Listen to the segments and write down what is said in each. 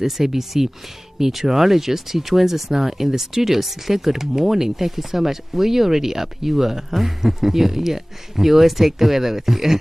SABC meteorologist. He joins us now in the studio. Sihle, good morning. Thank you so much. Were you already up? You were, huh? you, yeah. You always take the weather with you.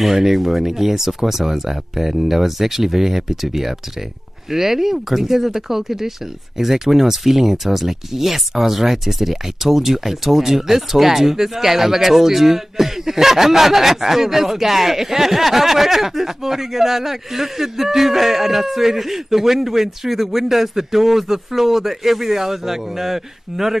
morning, morning. Yes, of course I was up, and I was actually very happy to be up today. Really? Because of the cold conditions? Exactly. When I was feeling it, I was like, yes, I was right yesterday. I told you, I This told guy, you, I this told guy, you. This guy, I Mama told Gastu. you. Mama Gastu, this guy. I woke up this morning and I like lifted the duvet and I swear the wind went through the windows, the doors, the floor, the everything. I was like, Oh. no, not a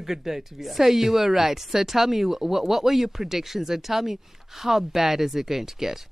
good day to be up. so you were right. So tell me, what, what were your predictions? And tell me, how bad is it going to get?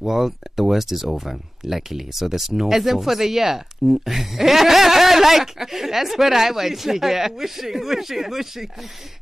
Well, the worst is over, luckily. So there's no. As in for the year? Like, that's what I want She's to like hear. wishing, wishing, wishing.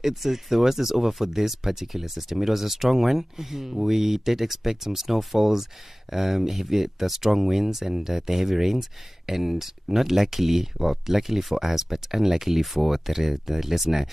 It's, it's the worst is over for this particular system. It was a strong one. Mm-hmm. We did expect some snowfalls, um, heavy, the strong winds and uh, the heavy rains, and not luckily, well, luckily for us, but unluckily for the, the listener,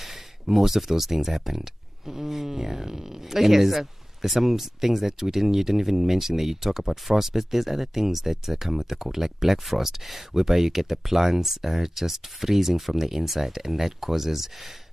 most of those things happened. Yeah. Mm. And Okay, so there's some things that we didn't you didn't even mention that you talk about frost, but there's other things that uh, come with the cold, like black frost, whereby you get the plants uh, just freezing from the inside, and that causes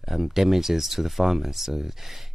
um, damages to the farmers. So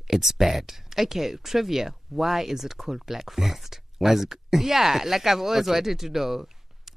it's bad. okay, trivia. Why is it called Black Frost? Why is it, yeah, like I've always Okay. wanted to know.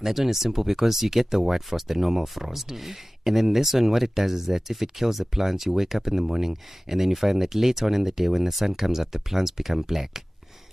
That one is simple because you get the white frost, the normal frost, Mm-hmm. and then this one, what it does is that if it kills the plants, you wake up in the morning, and then you find that later on in the day, when the sun comes up, the plants become black.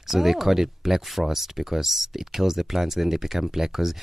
So they called Oh. it black frost because it kills the plants, and then they become black because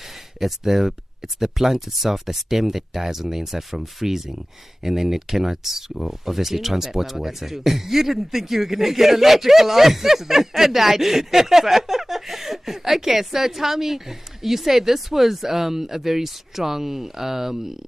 it's the it's the plant itself, the stem that dies on the inside from freezing, and then it cannot well, obviously you know transport Mama water. You didn't think you were going to get a logical answer to that. and I didn't so. okay, so tell me, you say this was um, a very strong. Um,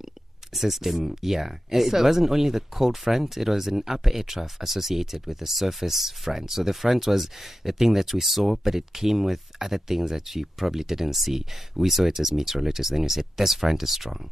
system, yeah. It So- wasn't only the cold front, it was an upper air trough associated with the surface front. So the front was the thing that we saw, but it came with other things that you probably didn't see. We saw it as meteorologists, then we said, this front is strong.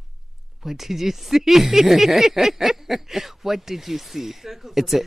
what did you see? what did you see? It's a.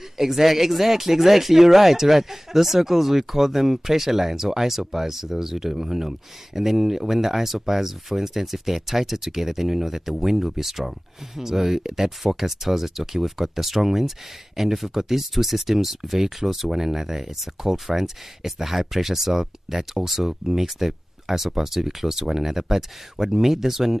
Exactly, exactly, exactly. You're right, right. Those circles we call them pressure lines or isobars. To those who don't who know. And then when the isobars, for instance, if they are tighter together, then we know that the wind will be strong. Mm-hmm. So that forecast tells us, okay, we've got the strong winds, and if we've got these two systems very close to one another, it's the cold front, it's the high pressure cell that also makes the isobars to be close to one another. But what made this one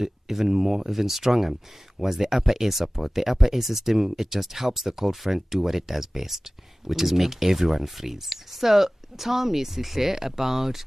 uh, even more, even stronger, was the upper air support. The upper air system it just helps the cold front do what it does best, which is make everyone freeze. So tell me, Sihle, about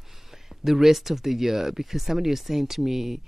the rest of the year because somebody was saying to me,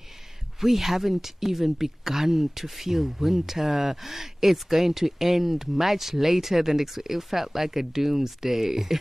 we haven't even begun to feel winter. It's going to end much later than ex- it felt like a doomsday.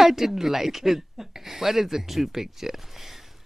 I didn't like it. What is the true picture?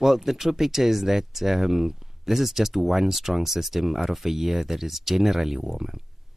Well, the true picture is that um, this is just one strong system out of a year that is generally warmer.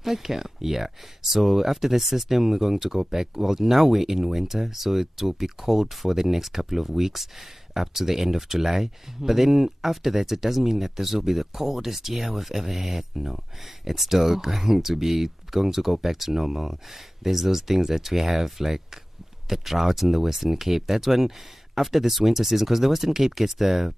Okay. Yeah. So after the system, we're going to go back. Well, now we're in winter, so it will be cold for the next couple of weeks up to the end of July. Mm-hmm. But then after that, it doesn't mean that this will be the coldest year we've ever had. No, it's still oh. going to be going to go back to normal. There's those things that we have like the drought in the Western Cape. That's when. After this winter season, because the Western Cape gets the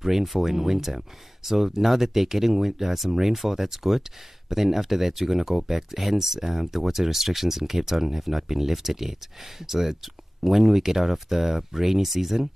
rainfall in winter, so now that they're getting win- uh, some rainfall, that's good. But then after that, we're going to go back. Hence, um, the water restrictions in Cape Town have not been lifted yet. So that when we get out of the rainy season,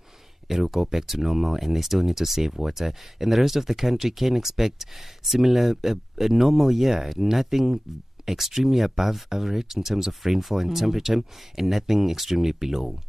it'll go back to normal, and they still need to save water. And the rest of the country can expect similar uh, a normal year. Nothing extremely above average in terms of rainfall and temperature, and nothing extremely below.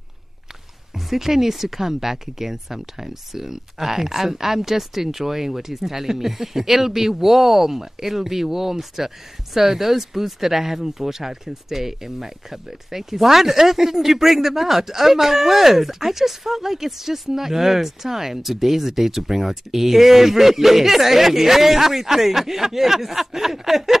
Sihle needs to come back again sometime soon. I think so. am I'm just enjoying what he's telling me. It'll be warm. It'll be warm still. So those boots that I haven't brought out can stay in my cupboard. Thank you. Why on earth didn't you bring them out? Oh my word! I just felt like it's just not No. yet time. Today is the day to bring out everything. Everything, Yes, everything. everything. Yes.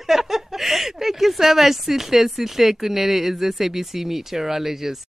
Thank you so much, Sihle. Sihle Kunene is the SABC meteorologist.